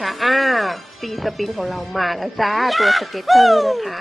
นะคะ อ่าปีสปินของเรามาแล้วจ้า ตัวสเก็ตเตอร์นะคะ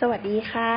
สวัสดีค่ะ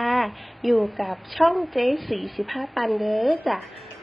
อยู่กับช่องเจ๊สีสิบห้าปันเด้อจ้ะ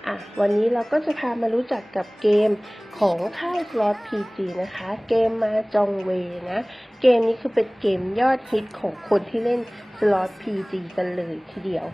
อะ วันนี้เราก็จะพามารู้จักกับเกมของค่ายสล็อต PG นะคะ เกมมาจองเวนะ เกมนี้คือเป็นเกมยอดฮิตของคนที่เล่นสล็อต PG กันเลยทีเดียว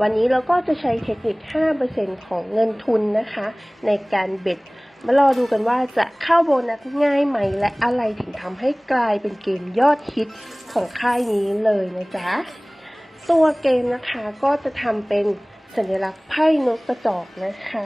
วันนี้เราก็จะใช้เทคนิค 5%ของเงินทุนนะคะ ในการเบ็ด มารอดูกันว่าจะเข้าโบนัสง่ายไหม และอะไรถึงทำให้กลายเป็นเกมยอดฮิตของค่ายนี้เลยนะจ๊ะ ตัวเกมนะคะก็จะทำเป็นสัญลักษณ์ไพ่นกกระจอกนะคะ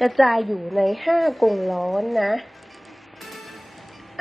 กระจายอยู่ในห้ากงล้อนนะ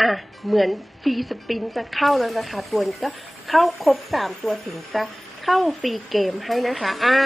อะ เหมือนฟรีสปินจะเข้าแล้วนะคะ ตัวนี้ก็เข้าครบสามตัวถึงจะ เข้าฟรีเกมให้นะคะ อ่า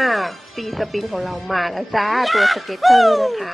ฟรีสปินของเรามาแล้วจ้า ตัวสเก็ตเตอร์นะคะ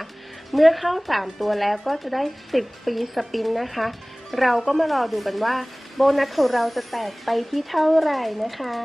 เมื่อเข้าสามตัวแล้วก็จะได้สิบฟรีสปินนะคะ เราก็มารอดูกันว่าโบนัสของเราจะแตกไปที่เท่าไหร่นะคะ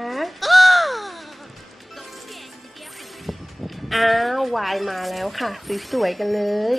อ้าววายมาแล้วค่ะ สวยๆกันเลย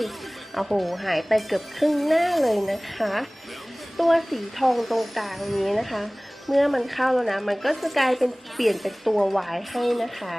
โอ้โห หายไปเกือบครึ่งหน้าเลยนะคะ ตัวสีทองตรงกลางนี้นะคะ เมื่อมันเข้าแล้วนะ มันก็จะกลายเป็นเปลี่ยนเป็นตัววายให้นะคะ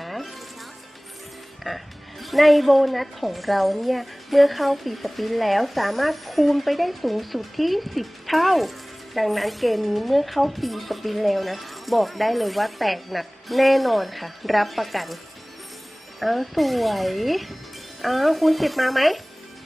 อะในโบนัสของเราเนี่ย เมื่อเข้าฟรีสปินแล้วสามารถคูณไปได้สูงสุดที่ 10 เท่า ดังนั้นเกมนี้เมื่อเข้าฟรีสปินแล้วนะ บอกได้เลยว่าแตกหนักแน่นอนค่ะ รับประกันอ้าวสวยอ้าวคูณสิบมาไหม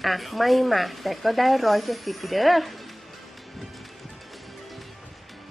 อะ ไม่มา แต่ก็ได้ร้อยเจ็ดสิบเด้อ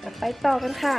อะไปต่อกันค่ะ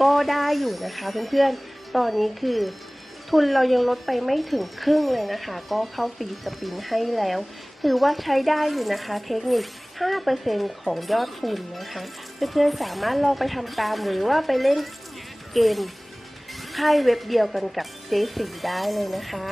ก็ได้อยู่นะคะเพื่อนๆ ตอนนี้คือทุนเรายังลดไปไม่ถึงครึ่งเลยนะคะ ก็เข้าฟรีสปินให้แล้ว ถือว่าใช้ได้อยู่นะคะ เทคนิค 5%ของยอดทุนนะคะ เพื่อนๆ สามารถลองไปทำตามหรือว่าไปเล่นเกมค่ายเว็บเดียวกันกับเจสีได้เลยนะคะ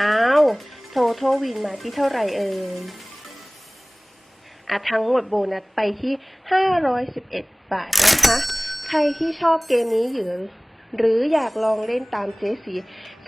อ้าวโทโทวินมาที่เท่าไหร่เอ่ยอะทั้งหมดโบนัสไปที่ 511 บาทนะคะ ใครที่ชอบเกมนี้อยู่หรืออยากลองเล่นตามเจสี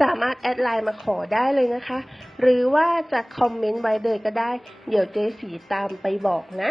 สามารถแอดไลน์มาขอได้เลยนะคะ หรือว่าจะคอมเมนต์ไว้เลยก็ได้ เดี๋ยวเจสีตามไปบอกนะ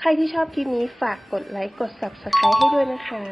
ใครที่ชอบคลิปนี้ฝากกดไลค์ กด Subscribe ให้ด้วยนะคะ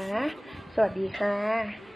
สวัสดีค่ะ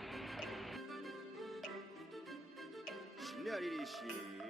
appreciate